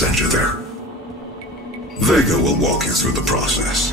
send you there. Vega will walk you through the process.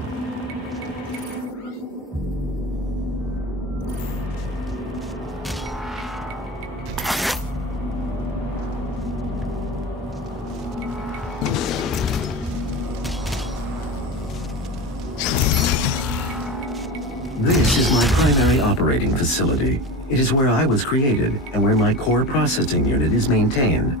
Facility. It is where I was created and where my core processing unit is maintained.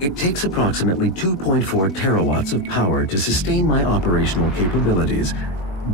It takes approximately 2.4 terawatts of power to sustain my operational capabilities,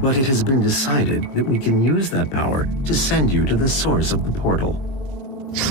but it has been decided that we can use that power to send you to the source of the portal.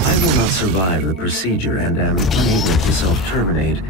I will not survive the procedure and am unable to self-terminate,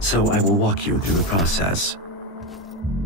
so I will walk you through the process.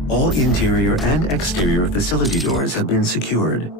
All interior and exterior facility doors have been secured.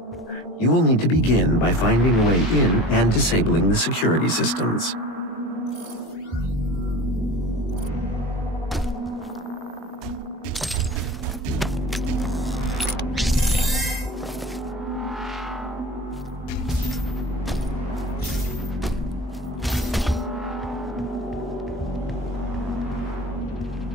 You will need to begin by finding a way in and disabling the security systems.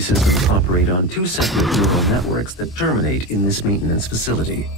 Systems operate on two separate neural networks that terminate in this maintenance facility.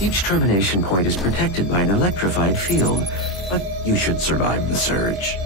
Each termination point is protected by an electrified field, but you should survive the surge.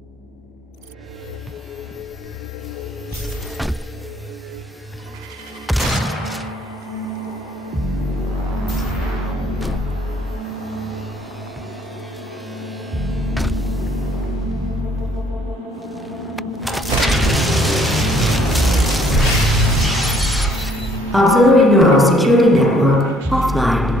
Neural Security Network offline.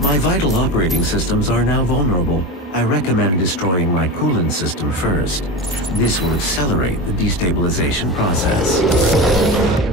My vital operating systems are now vulnerable. I recommend destroying my coolant system first. This will accelerate the destabilization process.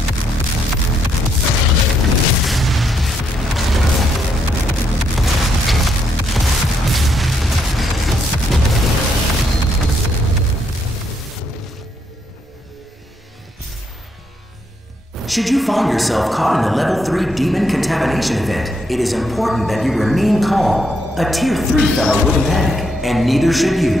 Should you find yourself caught in a level 3 demon contamination event, it is important that you remain calm. A tier 3 fellow wouldn't panic, and neither should you.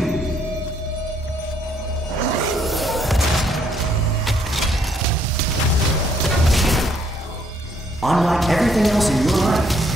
Unlike everything else in your life,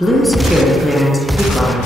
Blue security clearance required.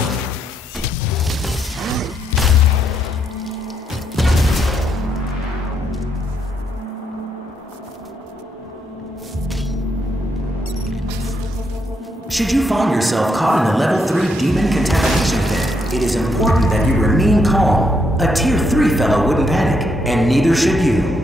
Should you find yourself caught in a level 3 demon contamination pit, it is important that you remain calm. A tier 3 fellow wouldn't panic, and neither should you.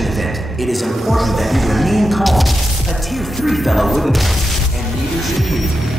Event, it is important that you remain calm. A tier 3 fellow wouldn't, and neither should you.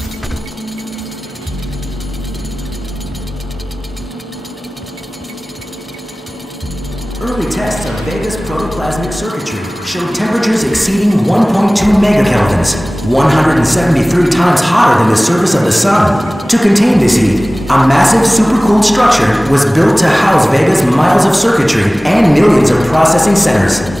Of protoplasmic circuitry showed temperatures exceeding 1.2 megakelvins, 173 times hotter than the surface of the sun. To contain this heat, a massive supercooled structure was built to house Vega's miles of circuitry and millions of processing centers.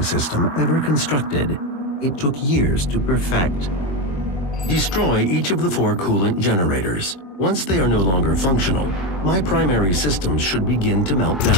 Cooling system ever constructed. It took years to perfect. Destroy each of the four coolant generators. Once they are no longer functional, my primary systems should begin to melt down.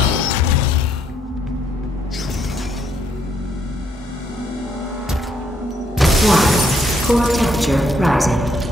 One. Core temperature rising.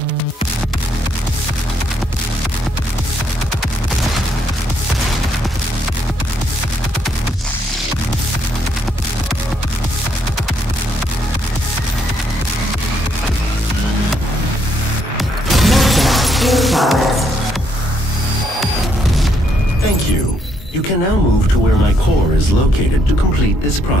To complete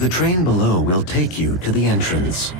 The train below will take you to the entrance.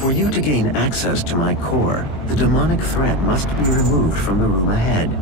For you to gain access to my core, the demonic threat must be removed from the room ahead.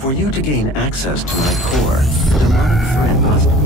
For you to gain access to my core, the demonic threat must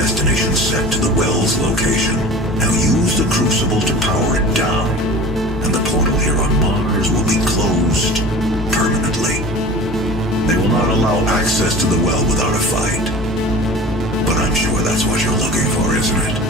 destination set to the well's location. Now use the crucible to power it down, and the portal here on Mars will be closed permanently. They will not allow access to the well without a fight. But I'm sure that's what you're looking for, isn't it?